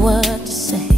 what to say,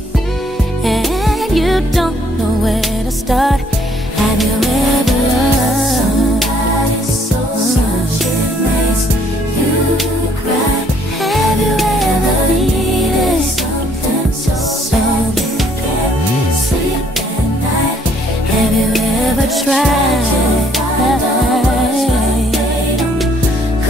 and you don't know where to start.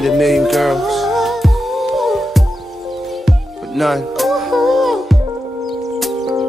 meet a million girls, but none,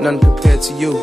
none compared to you.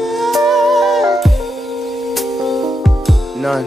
None.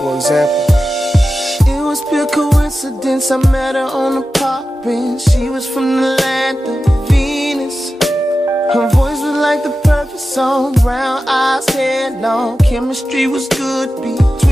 For example, it was pure coincidence. I met her on a pop bench. She was from the land of Venus. Her voice was like the perfect song. Brown eyes, hair long. Chemistry was good between.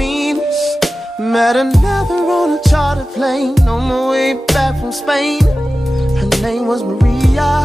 Met another on a charter plane on my way back from Spain. Her name was Maria.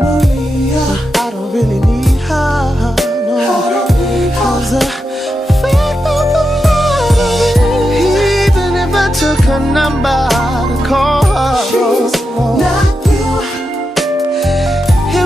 Maria. I don't really need her. No. I don't need her. The fact of the matter is, even if I took her number to call her, she's not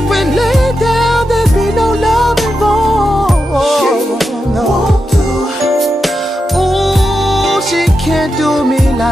we lay down,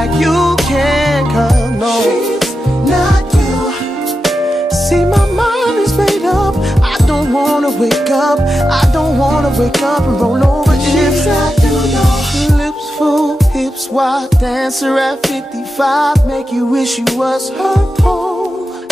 like you can, girl. No, she's not you. See, my mind is made up. I don't wanna wake up. I don't wanna wake up and roll over. She's not you, no. Lips full, hips wide, dancer at 55, make you wish you was her pole.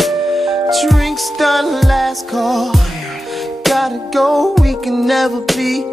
Drinks done, last call. Gotta go, we can never be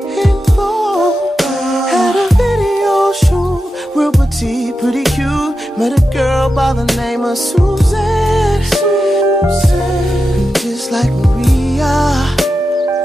by the name of Suzanne. Suzanne. Just like Maria,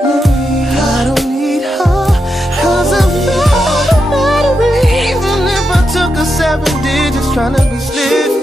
Maria. I don't need her, cause I'm not a battery. Even if I took a seven digits trying to be slick,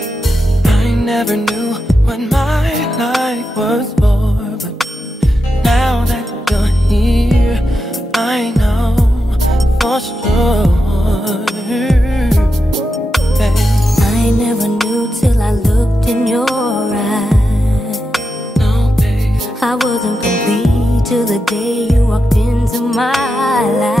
But into my change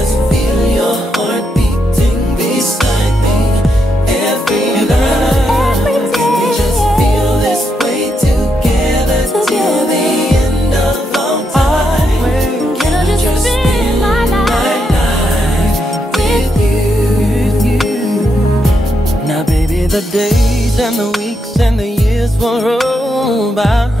the love inside of you and I.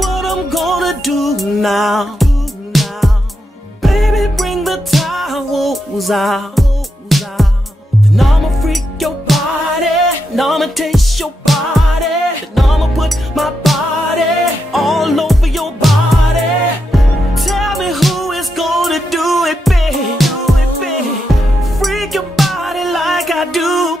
I do,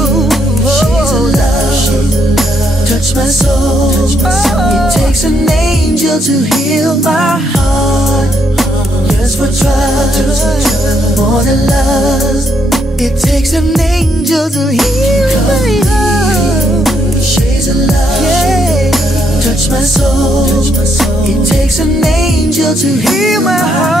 to heal my heart.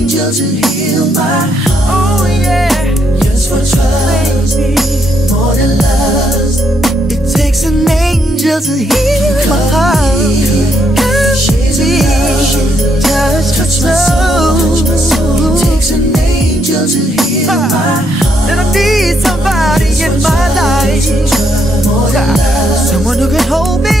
hold me,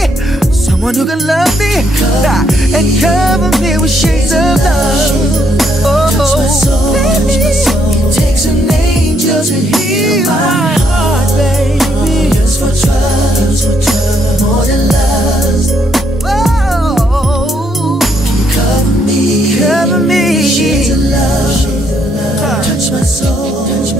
someone who can love me and, and cover me with shades of love. Oh, oh. Soul, baby, it takes an angel to heal my heart, baby. Just for trust.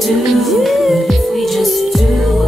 Just let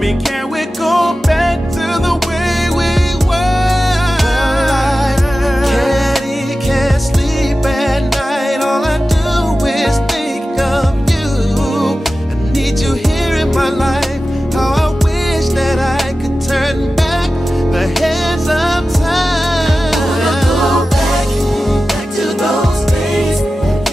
me, can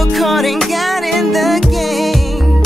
you played your card and got in the game.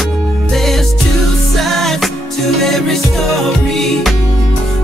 There's two sides to every story.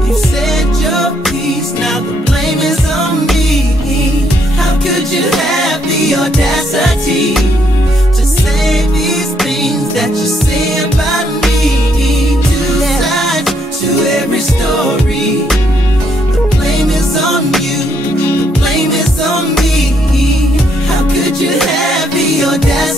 You said your piece, now the blame is on me. How could you have the audacity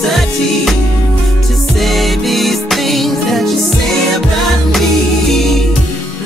audacity to say these things that you say about me?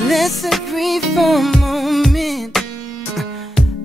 Let's agree for a moment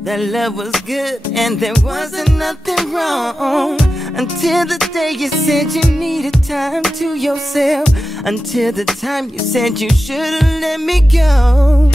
that love was good and there wasn't nothing wrong. Until the day you said you needed time to yourself. Until the time you said you should've let me go.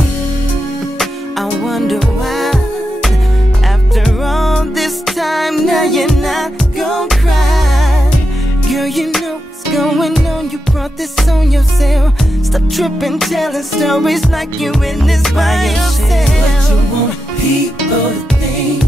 I wonder why. After all this time, now you're not gonna cry. Girl, you know what's going on. You brought this on yourself. Stop tripping, telling stories like you in this by yourself What you want people to think?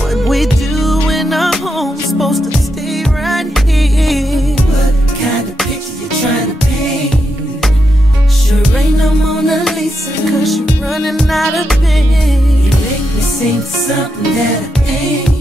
What we do in our home supposed to stay right here. What kind of picture you trying to paint? Sure ain't no Mona Lisa. Cause you're running out of pain. You make me sing something that I ain't.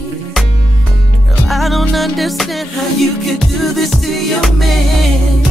I don't understand how you could do this to your man.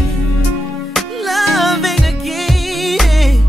Love ain't a game.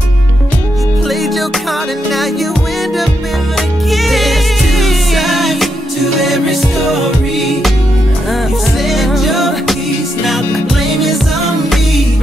You played your card and now you end up in the game. There's two sides to every story. You said your piece, now the blame is on me.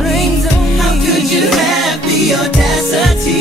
How could you have the audacity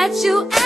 let you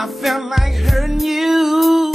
I felt like hurting you.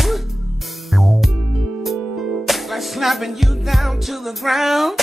Like slapping you down to the ground.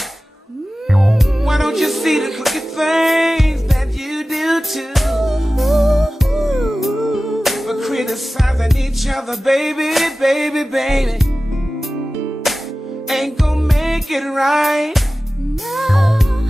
Why don't you see the crooked things that you do too? For criticizing each other, baby, baby, baby. Ain't gonna make it right.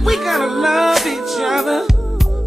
We gotta love each other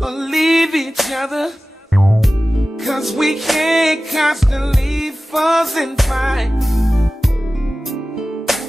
Or leave each other. Cause we can't constantly fuss and fight.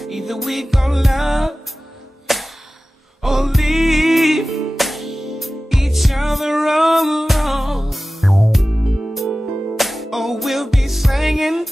Either we gon' love or leave each other alone. Or we'll be singing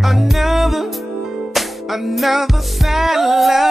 another, another sad love.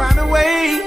Find a way,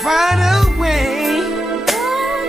find a way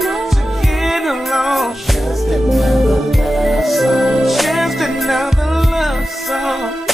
to get along. Just another love song. Just another love song.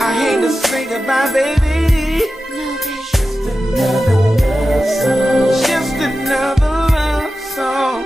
I hate to say goodbye, baby. Just another love song. Just another love song.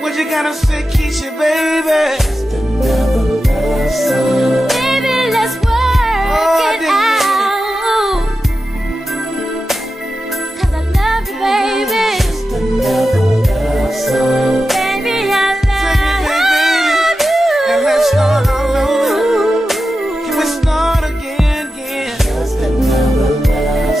What you gotta say, Keisha, baby? Just another love song.